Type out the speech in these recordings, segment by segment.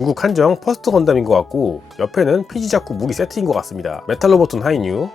중국 한정 퍼스트 건담인 것 같고 옆에는 피지 자쿠 무기 세트인 것 같습니다. 메탈 로버톤 하이뉴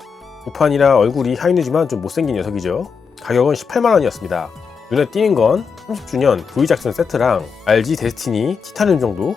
무판이라 얼굴이 하이뉴지만 좀 못생긴 녀석이죠. 가격은 18만원이었습니다. 눈에 띄는 건 30주년 V 작전 세트랑 RG 데스티니 티타늄 정도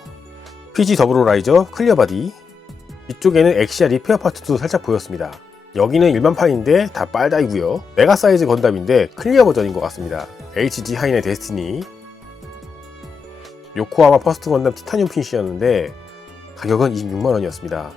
PG 더블로 라이저 클리어 바디 이쪽에는 엑시아 리페어 파트도 살짝 보였습니다. 여기는 일반판인데 다 빨다이고요. 메가 사이즈 건담인데 클리어 버전인 것 같습니다. HG 하인의 데스티니 요코하마 퍼스트 건담 티타늄 핀시였는데 가격은 26만원이었습니다.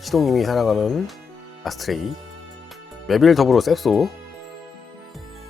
시동님이 사랑하는 아스트레이 메빌 더불어 셉소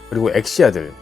그리고 엑시아들.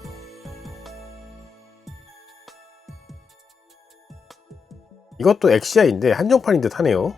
이것도 엑시아인데 한정판인 듯 하네요.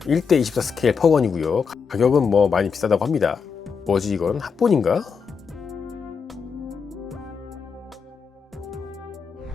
1대 24 스케일 퍼건이고요. 가격은 뭐 많이 비싸다고 합니다. 뭐지 이건? 합본인가?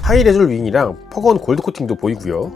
하이레졸 윙이랑 퍼건 골드 코팅도 보이고요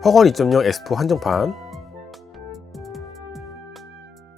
퍼건 2.0 S4 한정판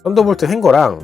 썬더볼트 행거랑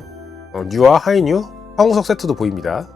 어, 뉴와 하이뉴 황우석 세트도 보입니다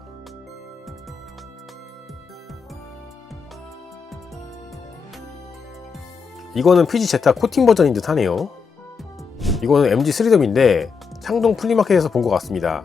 이거는 PG 제타 코팅 버전인 듯 하네요. 이거는 MG 3덤인데 창동 플리마켓에서 본 것 같습니다.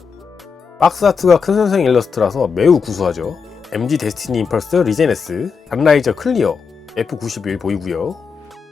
박스 아트가 큰 선생 일러스트라서 매우 구수하죠. MG 데스티니 임펄스 리제네스, 단라이저 클리어, F91 보이고요.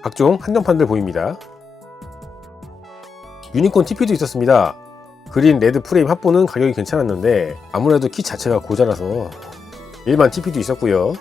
각종 한정판들 보입니다. 유니콘 TP도 있었습니다. 그린 레드 프레임 합본은 가격이 괜찮았는데 아무래도 키 자체가 고자라서 일반 TP도 있었고요.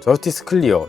저스티스 클리어,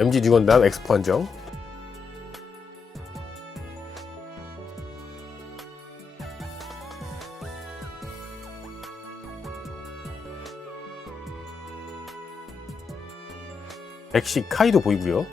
MG 뉴건담 엑스포 한정 엑시 카이도 보이고요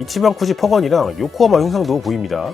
이치방 쿠지 퍼건이랑 요코하마 형상도 보입니다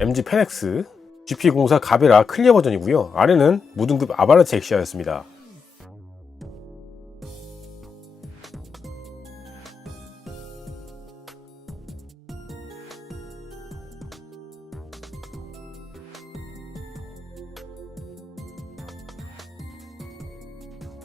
MG 페넥스 GP04 가베라 클리어 버전이고요. 아래는 무등급 아바라치 엑시아였습니다.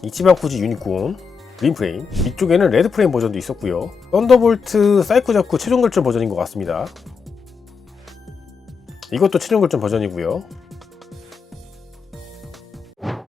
이치방 쿠지 유니콘 그린 프레임 이쪽에는 레드 프레임 버전도 있었고요. 썬더볼트 사이코 자쿠 최종 결정 버전인 것 같습니다. 이것도 최종 결정 버전이고요.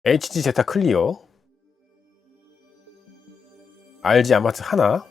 HG 제타 클리어 RG 아마트 하나